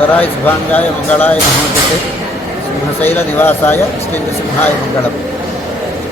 వరాయ శుభాంగాయ మంగళాయ మహోదతే సింహశైల నివాసాయ శ్రీ నృసింహాయ మంగళం.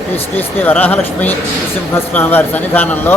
శ్రీ శ్రీ శ్రీ వరాహలక్ష్మి నృసింహస్వామి వారి సన్నిధానంలో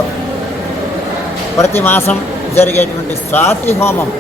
ప్రతి మాసం జరిగేటువంటి స్వాతి హోమం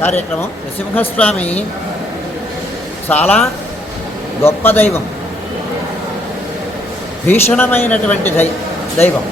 కార్యక్రమం నృసింహస్వామి చాలా గొప్ప దైవం. భీషణమైనటువంటి దై దైవం.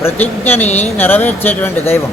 ప్రతిజ్ఞని నెరవేర్చేటువంటి దైవం.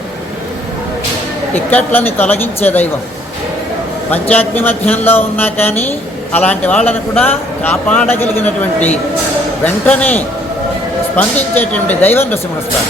టిక్కెట్లని తొలగించే దైవం. పంచాగ్ని మధ్యంలో ఉన్నా కానీ అలాంటి వాళ్ళను కూడా కాపాడగలిగినటువంటి వెంటనే స్పందించేటువంటి దైవం నృసింహస్వామి.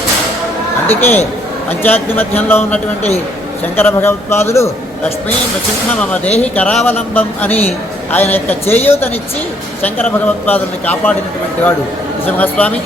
అందుకే పంచాగ్ని మధ్యంలో ఉన్నటువంటి శంకర భగవత్పాదులు లక్ష్మీ నృసింహ మమ దేహి కరావలంబం అని ఆయన యొక్క చేయూతనిచ్చి శంకర భగవత్పాదుల్ని కాపాడినటువంటి వాడు నృసింహస్వామి.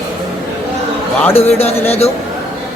వాడు వీడు అని లేదు.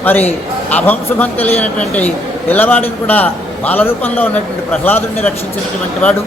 మరి అభంశుభం తెలియనటువంటి పిల్లవాడిని కూడా బాలరూపంలో ఉన్నటువంటి ప్రహ్లాదుని రక్షించినటువంటి వాడు.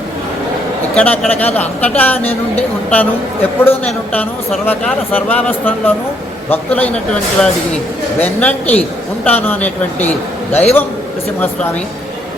ఇక్కడక్కడ కాదు అంతటా నేను ఉంటాను ఎప్పుడూ నేను ఉంటాను సర్వకాల సర్వావస్థల్లోనూ భక్తులైనటువంటి వాడికి వెన్నంటి ఉంటాను అనేటువంటి దైవం నృసింహస్వామి.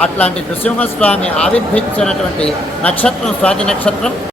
అట్లాంటి నృసింహస్వామి ఆవిర్భించినటువంటి నక్షత్రం స్వాతి నక్షత్రం.